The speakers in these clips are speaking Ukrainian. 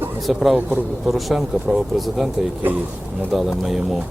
Ну, Це право Пор- Порошенка, право президента, який надали ми йому,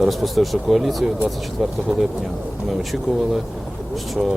розпустивши коаліцію 24 липня. Ми очікували, що е,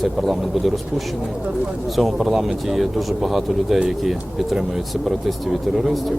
цей парламент буде розпущений. В цьому парламенті є дуже багато людей, які підтримують сепаратистів і терористів.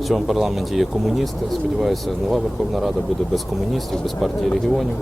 В цьому парламенті є комуністи. Сподіваюся, нова Верховна Рада буде без комуністів, без партії регіонів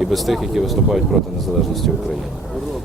і без тих, які виступають проти незалежності України.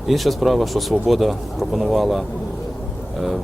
Інша справа, що Свобода пропонувала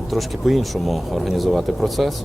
трошки по-іншому організувати процес.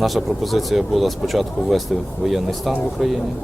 Наша пропозиція була спочатку ввести воєнний стан в Україні,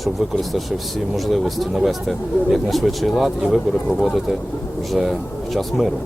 щоб використавши всі можливості навести якнайшвидший лад і вибори проводити вже в час миру.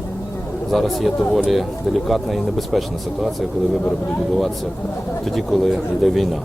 Зараз є доволі делікатна і небезпечна ситуація, коли вибори будуть відбуватися тоді, коли йде війна.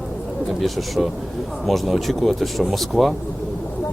Тим більше, що можна очікувати, що Москва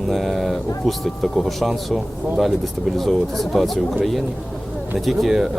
не упустить такого шансу далі дестабілізовувати ситуацію в Україні не тільки е,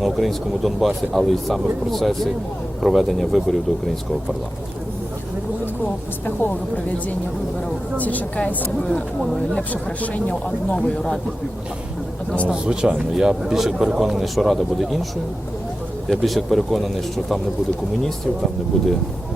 на українському Донбасі, але й саме в процесі проведення виборів до українського парламенту. У випадку поспіхового проведення виборів чи чекаєте ви е, ліпших рішень від нової ради? Ну, звичайно, я більше переконаний, що рада буде іншою. Я більше переконаний, що там не буде комуністів, там не буде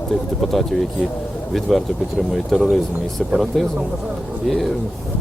тих депутатів, які відверто підтримують тероризм і сепаратизм. І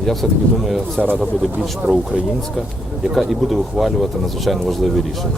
я все-таки думаю, ця рада буде більш проукраїнська, яка і буде ухвалювати надзвичайно важливі рішення.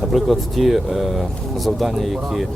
Наприклад, ті е, завдання, які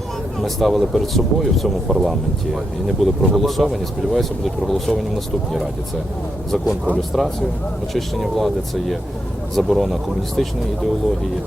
ми ставили перед собою в цьому парламенті і не були проголосовані, сподіваюся, будуть проголосовані в наступній раді. Це закон про люстрацію, очищення влади, це є заборона комуністичної ідеології,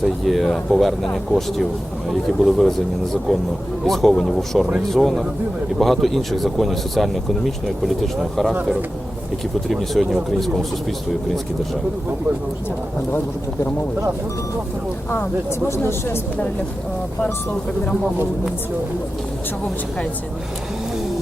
це є повернення коштів, які були вивезені незаконно і сховані в офшорних зонах, і багато інших законів соціально-економічного і політичного характеру, які потрібні сьогодні українському суспільству і українській державі. А, чи можна ще е, пару слов про перемогу? Чого ви чекаєте?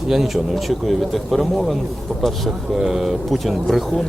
Я нічого не очікую від тих перемовин. По-перше, е, Путін брехун.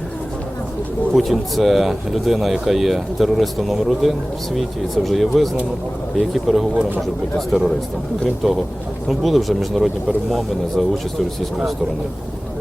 Путін це людина, яка є терористом номер один в світі, і це вже є визнано. І які переговори можуть бути з терористами. Крім того, ну були вже міжнародні перемовини за участю російської сторони.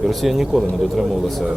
І Росія ніколи не дотримувалася е,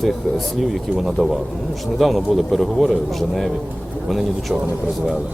тих слів, які вона давала. Ну ж недавно були переговори в Женеві, вони ні до чого не призвели.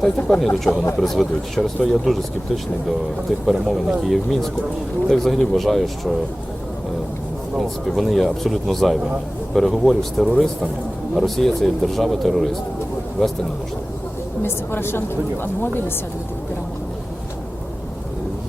Та й тепер ні до чого не призведуть. Через то я дуже скептичний до тих перемовин, які є в мінську. Та й взагалі вважаю, що в принципі вони є абсолютно зайвими. Переговорів з терористами, а Росія це є держава терористів. Вести не можна. Вместо Порошенка ви відмовилися від тих перемог?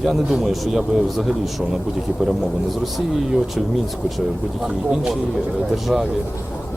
Я не думаю, що я би взагалі йшов на будь-які перемовини з Росією, чи в Мінську, чи в будь-якій іншій е, державі.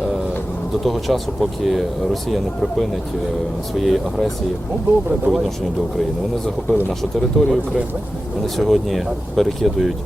е, До того часу, поки Росія не припинить е, своєї агресії по відношенню до України. Вони захопили нашу територію Крим. Вони сьогодні перекидують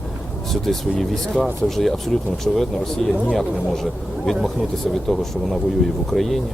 сюди свої війська. Це вже є абсолютно очевидно. Росія ніяк не може відмахнутися від того, що вона воює в Україні.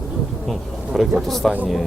Ну, приклад останній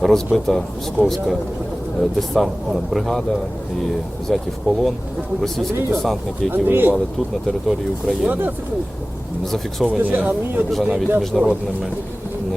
розбита Псковська е, десантна бригада і взяті в полон російські десантники, які воювали тут на території України, зафіксовані вже навіть міжнародними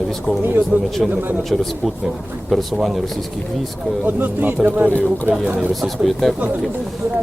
військовими різними чинниками через спутник пересування російських військ е, на території України і російської техніки.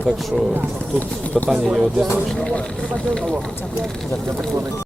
Так що тут питання є однозначне.